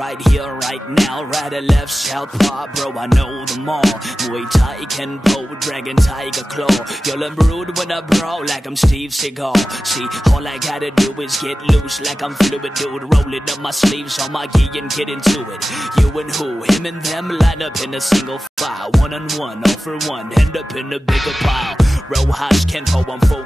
right here, right now, right or left, southpaw, bro, I know them all. Muay Thai, Kenpo, Dragon Tiger Claw. Y'all I'm rude when I brawl like I'm Steve Seagal. See, all I gotta do is get loose like I'm fluid, dude. Rolling up my sleeves on my gi and get into it. You and who, him and them line up in a single file. One on one, all for one, end up in a bigger pile. Rojas, Kenpo, I'm full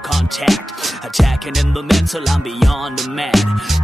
contact. Attacking in the mental, I'm beyond the mad.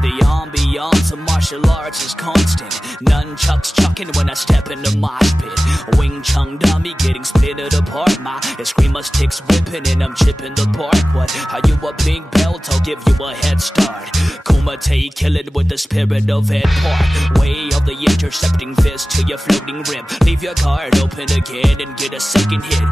The ambiance of martial arts is constant. Nunchucks chucking when I step in the mosh pit. Wing Chun dummy getting splintered apart. My escrima sticks whipping and I'm chipping the park. What? Are you a pink belt? I'll give you a head start. Kumite killing with the spirit of Ed Park. Way of the intercepting fist to your floating rim. Leave your card open again and get a second hit.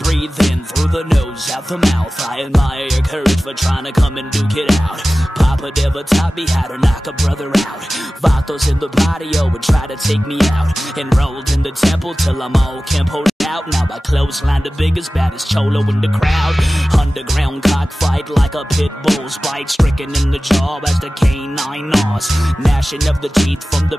Breathe in through the nose, out the mouth. I admire your courage for trying to come and duke it out. Papa never taught me how to knock a brother out. Vatos in the patio would try to take me out. Enrolled in the temple till I'm all campo out. Now my clothesline the biggest, baddest cholo in the crowd. Underground cockfight like a pit bull's bite. Stricken in the jaw as the canine gnaws. Gnashing of the teeth from the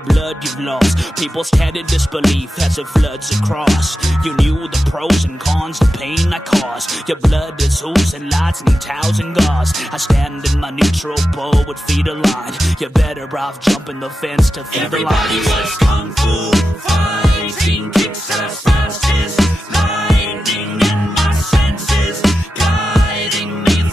blood you've lost. People stand in disbelief as it floods across. You knew the pros and cons, the pain I caused. Your blood is oozing lots and towels and gauze. I stand in my neutral bow with feet aligned. You're better off jumping the fence to feed the Everybody was kung fu fighting, kicks as fast as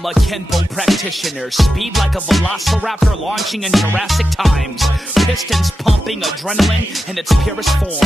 I'm a Kenpo practitioner, speed like a velociraptor launching in Jurassic times. Pistons pumping adrenaline in its purest form.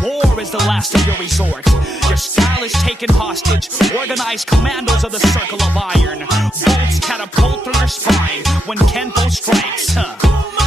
War is the last of your resort. Your style is taken hostage. Organized commandos of the circle of iron. Bolts catapult through your spine when Kenpo strikes. Huh.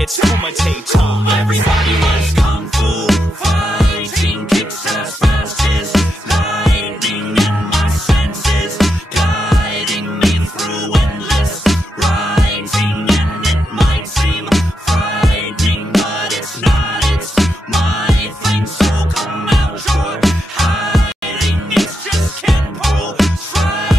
It's Kumite time. Everybody must kung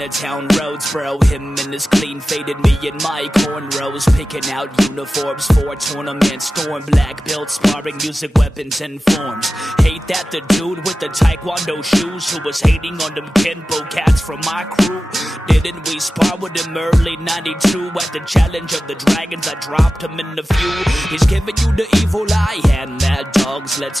Chinatown roads, bro. Him and his clean faded, me and my cornrows. Picking out uniforms for tournaments. Storm black belt, sparring music weapons and forms. Hate that the dude with the Taekwondo shoes who was hating on them Kenpo cats from my crew. Didn't we spar with him early 92 at the challenge of the dragons? I dropped him in the few. He's giving you the evil eye and mad dogs. Let's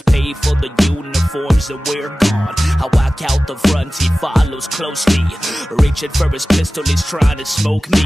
pay for the uniforms and we're gone. I walk out the front, he follows closely. Reaching for his pistol, he's trying to smoke me.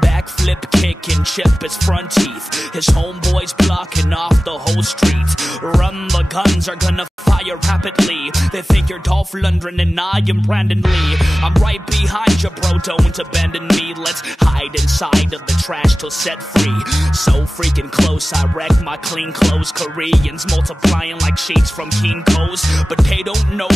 Backflip kick chip his front teeth. His homeboys blocking off the whole street. Run, the guns are gonna fire rapidly. They think you're Dolph Lundgren and I am Brandon Lee. I'm right behind you, bro. Don't abandon me. Let's hide inside of the trash till set free. So freaking close, I wreck my clean clothes. Koreans multiplying like sheets from Kinko's, but they don't know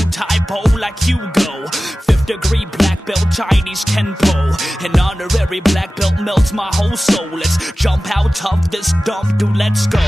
typo like Hugo. Chinese Kenpo. An honorary black belt melts my whole soul. Let's jump out of this dump, dude. Let's go.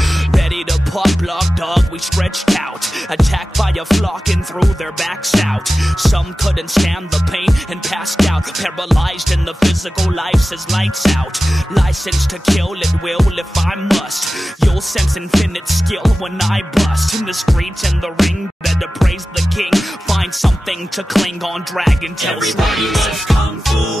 Ready to pop block, dog. We stretched out. Attacked by a flock and threw their backs out. Some couldn't stand the pain and passed out. Paralyzed in the physical life says lights out. License to kill it will if I must. You'll sense infinite skill when I bust. In the streets and the ring, better praise the king. Find something to cling on, dragon tail Everybody swings. was kung fu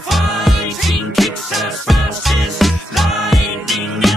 fighting, kicks as fast as lightning, and